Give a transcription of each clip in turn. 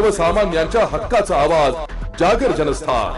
सर्वसामान्यांच्या हक्काचा आवाज जागर जनस्थान.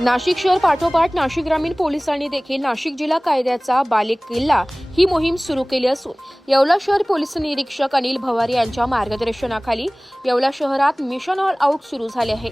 नाशिक शहर पाठोपाठ नाशिक ग्रामीण पोलिसांनी देखील नाशिक जिल्हा कायद्याचा बालिक किल्ला ही मोहीम सुरू केली असून येवला शहर पोलीस निरीक्षक अनिल भवार यांच्या मार्गदर्शनाखाली येवला शहरात मिशन ऑल आउट सुरू झाले आहे.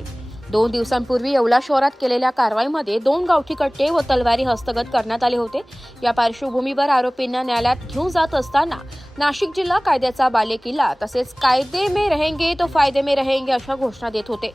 दोन दिवसांपूर्वी येवला शहरात केलेल्या कारवाईमध्ये दोन गावठी कट्टे व तलवारी हस्तगत करण्यात आले होते. या पार्श्वभूमीवर आरोपींना न्यायालयात घेऊन जात असताना नाशिक जिल्हा कायद्याचा बालेकिल्ला तसेच कायदे मे रहेंगे तो फायदे में रहेंगे अशा घोषणा देत होते.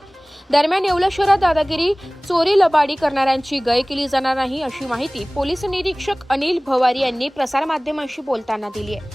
दरम्यान येवला शहरात दादागिरी चोरी लबाडी करणाऱ्यांची गय केली जाणार नाही अशी माहिती पोलीस निरीक्षक अनिल भवारी यांनी प्रसारमाध्यमांशी बोलताना दिली आहे.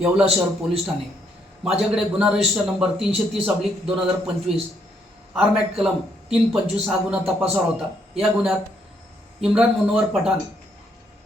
येवला शहर पोलीस ठाणे. माझ्याकडे गुन्हा रजिस्टर नंबर तीनशे तीस अब्लिक दोन हजार पंचवीस आर्मॅट कलम तीन पंचवीस हा गुन्हा तपासावर होता. या गुन्ह्यात इम्रान मुनवर पठाण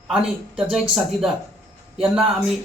आणि त्याचा एक साथीदार यांना आम्ही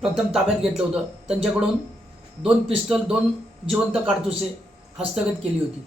प्रथम ताब्यात घेतलं होतं. त्यांच्याकडून दोन पिस्टल दोन जिवंत काडतुसे हस्तगत केली होती.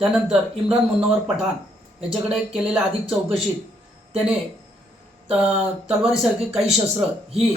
त्यानंतर इम्रान मुन्नवर पठाण याच्याकडे केलेल्या अधिक चौकशीत त्याने त तलवारीसारखी काही शस्त्र ही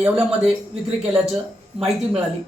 येवल्यामध्ये विक्री केल्याचं माहिती मिळाली.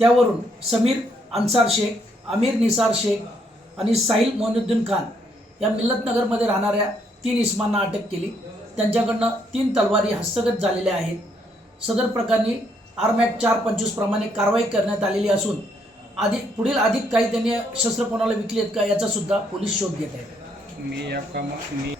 त्यावरून समीर अन्सार शेख अमीर निसार शेख आणि साहिल मोइनुद्दीन खान या मिल्लतनगरमध्ये राहणाऱ्या तीन इस्मांना अटक केली. त्यांच्याकडनं तीन तलवारी हस्तगत झालेल्या आहेत. सदर प्रकरणी आरमॅट चार पंचवीस प्रमाणे कारवाई करण्यात आलेली असून आधी पुढील अधिक काही त्यांनी शस्त्र कोणाला विकली आहेत का याचा सुद्धा पोलीस शोध घेत आहेत. मी या कामा मी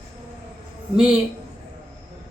मी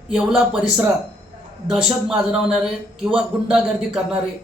येवला परिसरात दहशत माजरवणारे किंवा गुंडागर्दी करणारे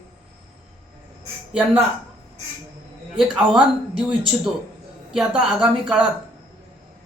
यांना एक आव्हान देऊ इच्छितो की आता आगामी काळात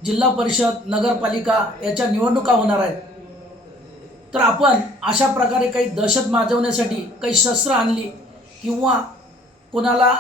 जिल्हा परिषद नगरपालिका याच्या निवडणुका होणार आहेत. तर आपण अशा प्रकारे काही दहशत माजवण्यासाठी काही शस्त्र आणली किंवा कोणाला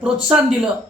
प्रोत्साहन दिलं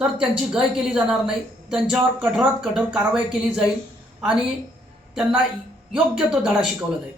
तर त्यांची गय केली जाणार नाही. त्यांच्यावर कठोरात कठोर कारवाई केली जाईल आणि त्यांना योग्य तो धडा शिकवला जाईल.